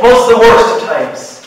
It was the worst of times.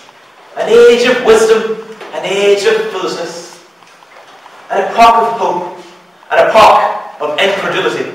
An age of wisdom, an age of foolishness, an epoch of hope, an epoch of incredulity.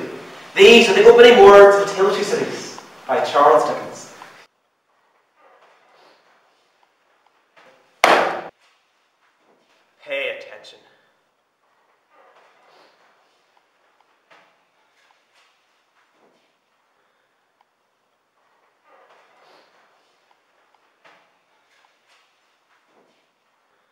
These are the opening words of Tale of Two Cities by Charles Dickens.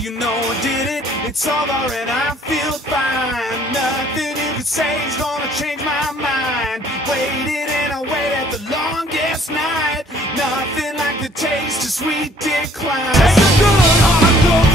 You know I did it. It's over and I feel fine. Nothing you could say is gonna change my mind. Waited and I waited the longest night. Nothing like the taste of sweet decline. Take a good hard look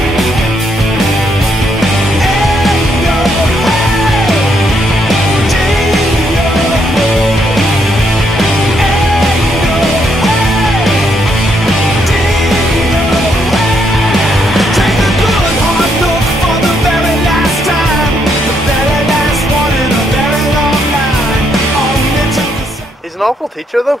awful teacher though.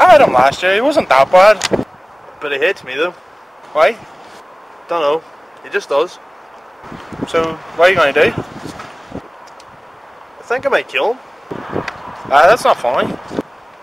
I had him last year, he wasn't that bad. But he hates me though. Why? Don't know. He just does. So, what are you going to do? I think I might kill him. Ah, that's not funny.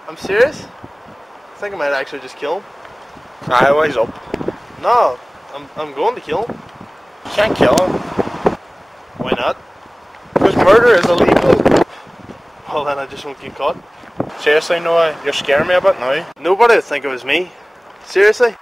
I'm serious. I think I might actually just kill him. Ah, wise up. No, I'm, I'm going to kill him. You can't kill him. Why not? Because murder is illegal. Well, then I just won't get caught. Seriously, Noah, you're scaring me a bit now. Nobody would think it was me. Seriously?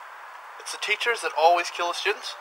It's the teachers that always kill the students.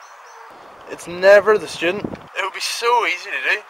It's never the student. It would be so easy to do.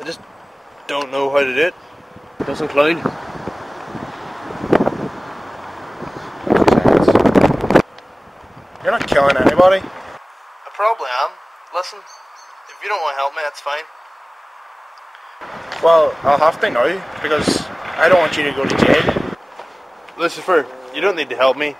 I just don't know how to do it. Doesn't clown. You're not killing anybody. I probably am. Listen, if you don't want to help me, that's fine. Well, I'll have to now because I don't want you to go to jail. Lucifer, you don't need to help me.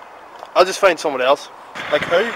I'll just find someone else. Like who?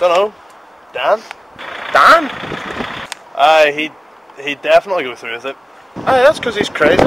Don't know. Dan? Dan? Aye, he he'd definitely go through with it. Aye, that's because he's crazy.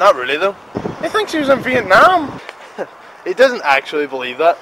Not really though. He thinks he was in Vietnam. he doesn't actually believe that.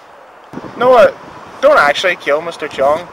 No, uh, don't actually kill Mr. Chong.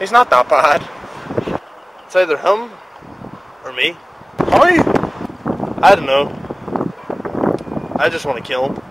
He's not that bad. It's either him or me. How? I don't know. I just want to kill him.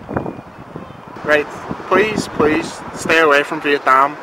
Right. Please, please, stay away from Vietnam.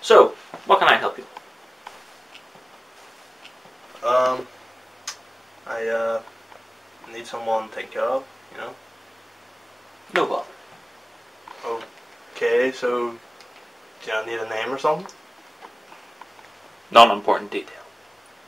So, what can I help you? Um, I, uh, need someone to take care of, you know? No bother. Okay, so, do you need a name or something? Non-important detail.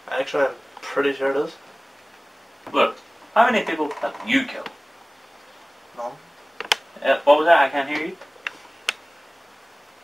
Actually, I'm pretty sure it is. Look, how many people have you killed? None. Uh, what was that? I can't hear you.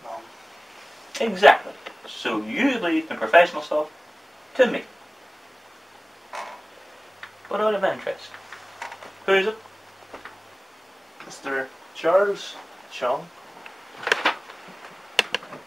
None. Exactly. So you leave the professional stuff to me. But out of interest, who is it? Mr. Charles Chong.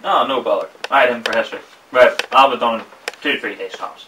Oh, no bother. I had him for history. Right, I'll be done in two three days tops.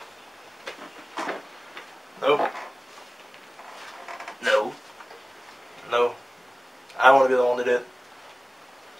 No. No. No. I want to be the one to do it.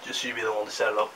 Just you be the one to set it up.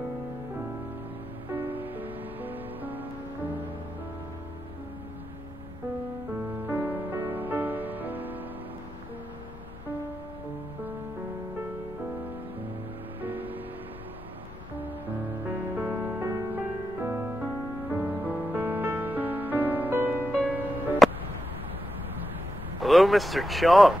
Mr. Chong.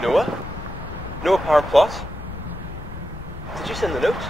Noah? Noah Parent-Plot? Did you send the notes?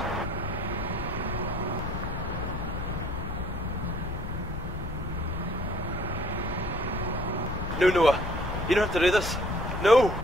No, Noah. You don't have to do this. No!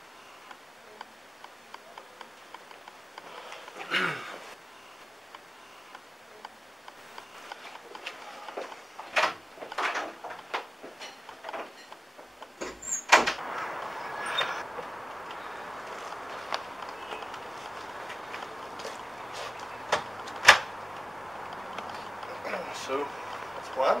So, the plan?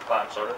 Plan sorted.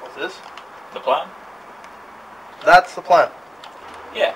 What's this? The plan? That's the plan. Yeah.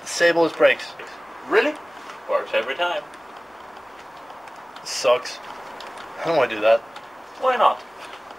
Disable his brakes. Really? Works every time. This sucks. I don't want to do that. Why not?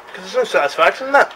Because there's no satisfaction in that.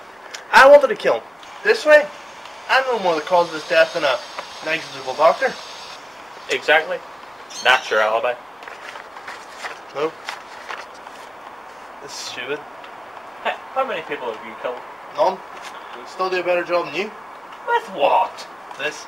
I wanted to kill him. This way, I know more the cause of his death than a negligible doctor. Exactly. That's your alibi. No. This is stupid. Hey, how many people have you killed? None. Still do a better job than you. With what? This.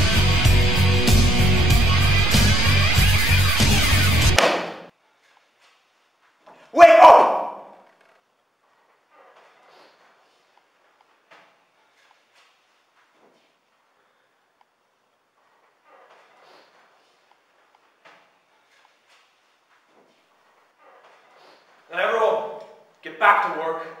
Back to work.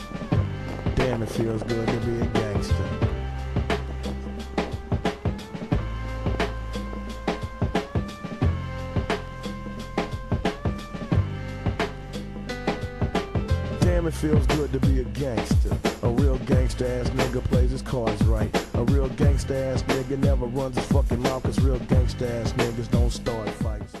It feels good to be a gangster. A real gangster ass nigga plays his cards right. A real gangster ass nigga never runs his fucking mouth, cause real gangster ass niggas don't start fights.